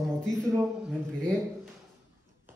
Como título me inspiré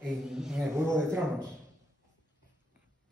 en, en el Juego de Tronos,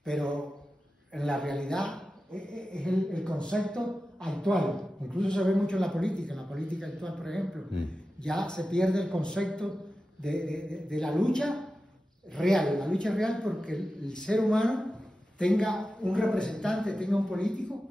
pero en la realidad e, e, es el, el, concepto actual. Incluso se ve mucho en la política, en la política actual, por ejemplo. Mm. Ya se pierde el concepto de, de, de, la lucha real, la lucha real porque el, el, ser humano tenga un representante, tenga un político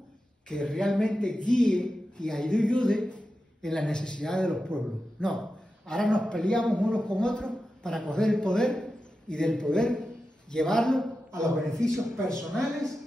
que realmente guíe y ayude en las necesidades de los pueblos. No, ahora nos peleamos unos con otros para coger el poder y del poder llevarlo a los beneficios personales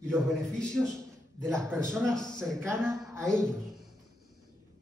y los beneficios de las personas cercanas a ellos.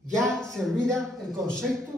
Ya se olvida el concepto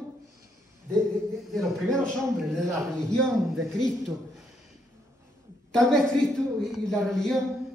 de, de, los primeros hombres, de la religión, de Cristo. Tal vez Cristo y la religión,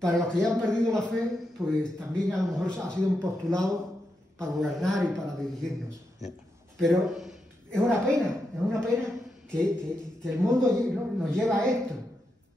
para los que ya han perdido la fe, pues también a lo mejor ha sido un postulado para gobernar y para dirigirnos. Pero es una pena, es una pena que, que, que el mundo nos lleva a esto,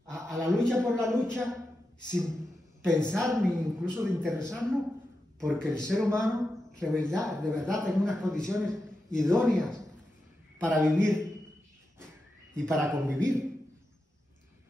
a, a, la lucha por la lucha, sin pensar ni incluso de interesarnos, porque el ser humano de verdad, de verdad tiene unas condiciones idóneas para vivir y para convivir.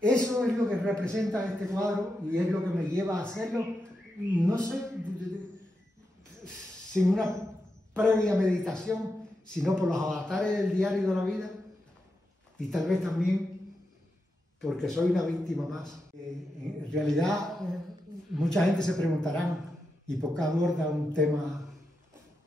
Eso es lo que representa este cuadro y es lo que me lleva a hacerlo, no sé, sin una previa meditación, sino por los avatares del diario de la vida y tal vez también porque soy una víctima más. Eh, en realidad, mucha gente se preguntarán, ¿y por qué aborda un tema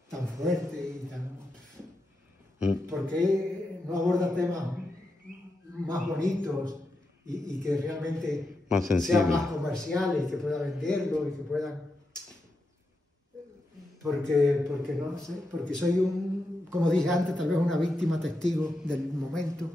tan fuerte y tan... Mm. ¿Por qué no aborda temas más bonitos y, y que realmente más sean más comerciales y que pueda venderlo y que puedan... Porque, porque no sé, porque soy un, como dije antes, tal vez una víctima testigo del momento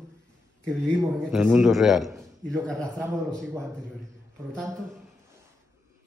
que vivimos en este el mundo real y lo que arrastramos de los siglos anteriores. Por lo tanto,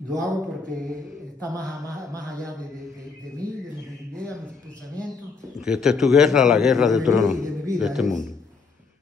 lo hago porque está más, más, más allá de, de, de, mí, de mis ideas, mis pensamientos. Que esta es tu guerra, la guerra de, tronos de, de, este es, mundo.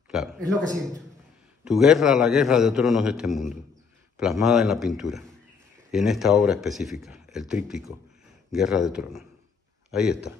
Claro. Es lo que siento. Tu guerra, la guerra de tronos de este mundo, plasmada en la pintura, en esta obra específica, el tríptico, Guerra de Tronos. Ahí está.